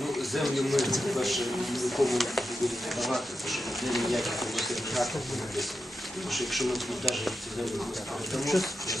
Ну, землю ми, по-перше, нікому не будемо давати, тому що де ніяких нормативних актів не написано. Тому що якщо ми тут навіть ці землі не передамо,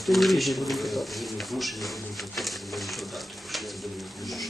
то ми змушені будемо платити земельні податки, тому що я землю не можу.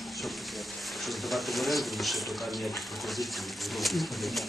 Оренду, лише поки ніяких пропозицій не було,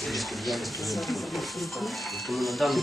Київської діяльності не було. Тому на даному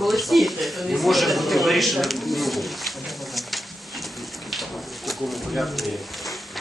Голосніше. не може бути вирішено в такому порядку.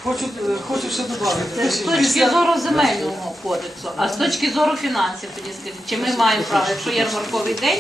Хочу, хочу ще додати. З точки зору земельного кодексу, а з точки зору фінансів, тоді скажіть, чи ми маємо право, якщо ярмарковий день,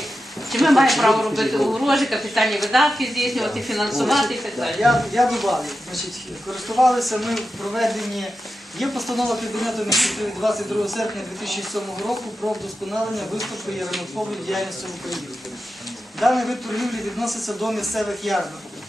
чи ми маємо право робити огорожі, капітальні видатки здійснювати, фінансувати і так далі. Я, я додав, значить, користувалися ми в проведенні. Є постанова Кабінету міністрів від 22 серпня 2007 року про вдосконалення виступу і ремонтової діяльності в Україні. Даний вид торгівлі відноситься до місцевих ярмарків.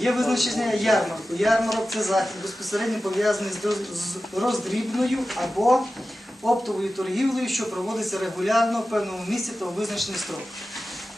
Є визначення ярмарку. Ярмарок це захід безпосередньо пов'язаний з роздрібною або оптовою торгівлею, що проводиться регулярно в певному місці та у визначений строк.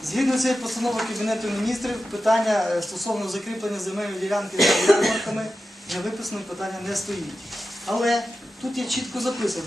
Згідно цієї постанови Кабінету міністрів, питання е, стосовно закріплення земельної ділянки за ярмарками не виписано, питання не стоїть. Але тут є чітко записано,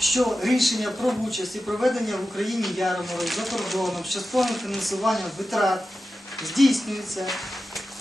що рішення про участь і проведення в Україні ярмарок за кордоном з частковим фінансуванням витрат здійснюється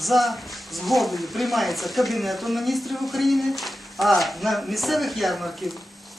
за згодою, приймається Кабінетом міністрів України, а на місцевих ярмарків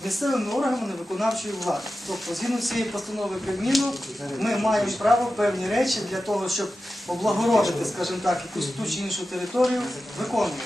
місцевими органами виконавчої влади. Тобто, згідно цієї постанови Кабміну, ми маємо право певні речі для того, щоб облагородити, скажімо так, якусь ту чи іншу територію, виконувати.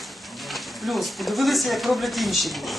Плюс подивилися, як роблять інші. люди.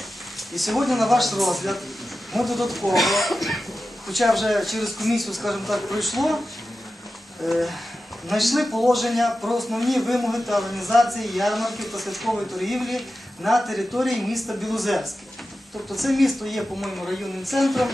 І сьогодні на ваш розгляд ми додатково, хоча вже через комісію, скажімо так, пройшло, е, знайшли положення про основні вимоги та організації ярмарків та святкової торгівлі на території міста Білозерське. Тобто це місто є, по-моєму, районним центром,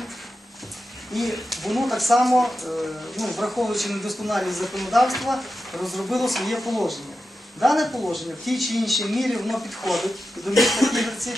і воно так само, е, ну, враховуючи недосконалість законодавства, розробило своє положення. Дане положення в тій чи іншій мірі воно підходить до міста Ківерці,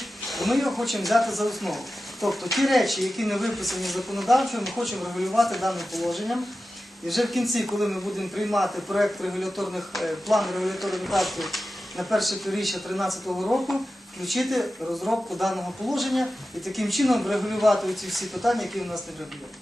і ми його хочемо взяти за основу. Тобто ті речі, які не виписані законодавчо, ми хочемо регулювати даним положенням. І вже в кінці, коли ми будемо приймати проект регуляторних е, план регуляторних актів на перше півріччя 2013 року, включити розробку даного положення і таким чином врегулювати ці всі питання, які в нас не регулюють.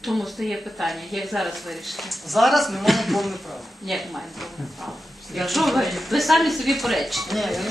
Тому стає питання, як зараз вирішити? Зараз ми маємо повне право. Як маємо повне право? Якщо ви, ви самі собі проти.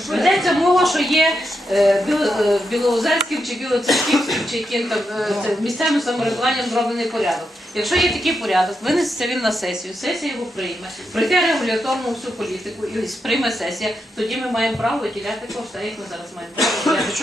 Ведеться мова, що є е, Біло- е, Білоозерським чи Білоцерківським, чи яким там е, це, місцевим самоврядуванням зроблений порядок. Якщо є такий порядок, винесеться він на сесію, сесія його прийме, прийде регуляторну всю політику і прийме сесія, тоді ми маємо право виділяти кошти, а як ми зараз маємо право кошти?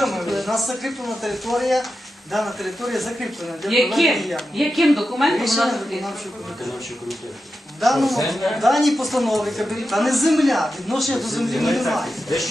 у нас закріплена територія, дана територія закріплена для проведення Яким, ярмарку. яким документом Рішення вона закріплена? виконавчого комітету. В даному в даній постанові кабінет, та не земля, відношення до землі не маємо.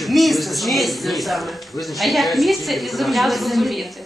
Місце землі. А як місце і земля зрозуміти?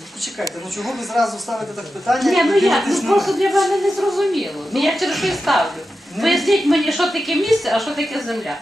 Ну, Почекайте, ну чого ви зразу ставите так питання? Ні, і ну як, дивитесь ну на просто мене? для мене не зрозуміло. Ну, Я через що й ставлю. Ну. Поясніть мені, що таке місце, а що таке земля.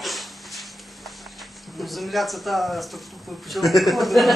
Ну, земля це та структура почала виходити.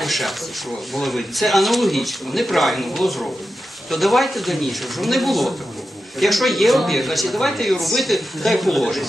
Площадки, що було видно. Це аналогічно, неправильно було зроблено. То давайте дальніше, щоб не було такого. Якщо є об'єкт, значить давайте його робити так положено.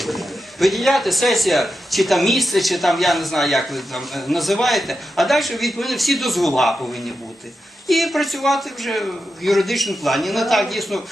Виділяти сесія, чи там місце, чи там я не знаю, як ви там е, називаєте, а далі відповідно всі дозвола повинні бути. І працювати вже в юридичному плані. Не так дійсно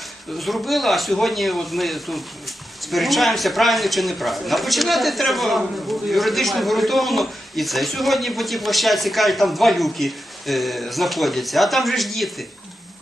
зробили, а сьогодні от ми тут сперечаємося, правильно чи неправильно. А починати треба юридично ґрунтовно і це. Сьогодні по тій площадці кажуть, там два люки е, знаходяться, а там же ж діти.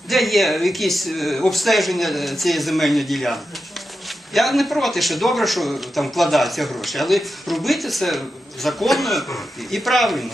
Де є якісь е, обстеження е, цієї земельної ділянки? Я не проти, що добре, що там вкладаються гроші, але робити це законно і правильно.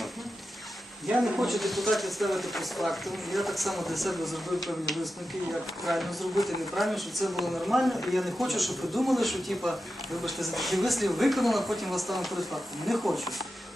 Я не хочу депутатів ставити постфактум. Я так само для себе зробив певні висновки, як правильно зробити, неправильно, щоб це було нормально. І я не хочу, щоб ви думали, що типа, вибачте за такий вислів, виконано, а потім вас стану перед фактом. Не хочу.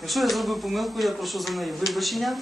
Якщо я зробив помилку, я прошу за неї вибачення,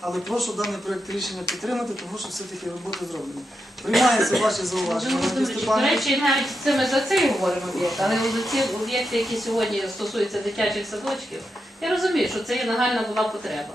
але прошу даний проект рішення підтримати, тому що все-таки робота зроблена. Приймаються ваші зауваження. До речі, навіть це ми за цей говоримо об'єкт, але за ці об'єкти, які сьогодні стосуються дитячих садочків, Я розумію, що це є нагальна була потреба,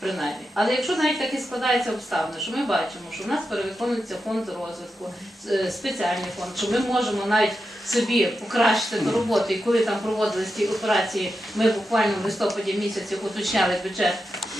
принаймні. Але якщо навіть таки складається обставини, що ми бачимо, що в нас перевиконується фонд розвитку, е, спеціальний фонд, що ми можемо навіть собі покращити ту роботу, і коли там проводились ті операції, ми буквально в листопаді місяці уточняли бюджет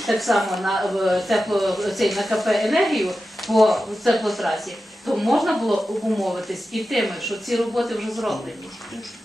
так само на тепло цей на КП енергію по теплотрасі, то можна було обумовитись і тими, що ці роботи вже зроблені.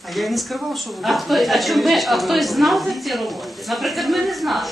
А я не скривав, що ви А хто а чому а хтось знав за ці роботи? Наприклад, ми не знали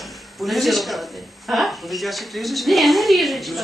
По дитячих крижечках? Ні, не ріжечка.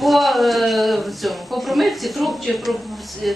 По е, цьому, по промивці труб чи про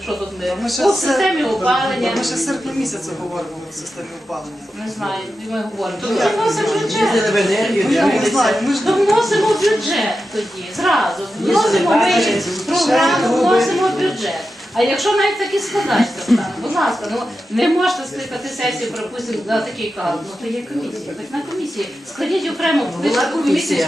що тут ми? Ми По системі сер- опалення. Ми ще з серпня місяця говоримо в системі опалення. Не знаю, ми говоримо. То Ну, ми вносимо в бюджет. в енергію, Ну я не знаю, ми ж То вносимо в бюджет тоді, зразу. Вносимо ми програму, вносимо в бюджет. А якщо навіть таки складається стане, будь ласка, ну не можете скликати сесію, припустимо, на такий кал, ну то є комісія. Так на комісії. Складіть окремо, кличте комісію,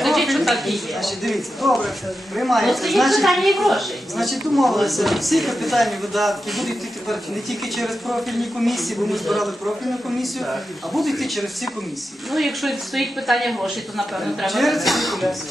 скажіть, що так і є. Значить, дивіться, добре, Ну приймається. стоїть Значить, питання і грошей. Значить, домовилися, всі капітальні видатки будуть йти тепер не тільки через профільні комісії, бо ми збирали профільну комісію, а будуть йти через всі комісії. Ну, якщо стоїть питання грошей, то напевно треба. Через всі комісії.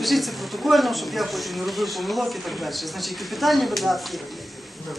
Пишіть це протокольно, щоб я потім не робив помилок і так далі. Значить, капітальні видатки,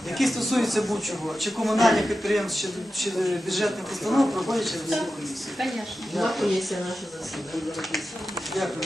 які стосуються будь-чого, чи комунальних підприємств, чи, чи бюджетних установ, проходять через цю комісію. Звісно. Комісія наша засідання. Дякую.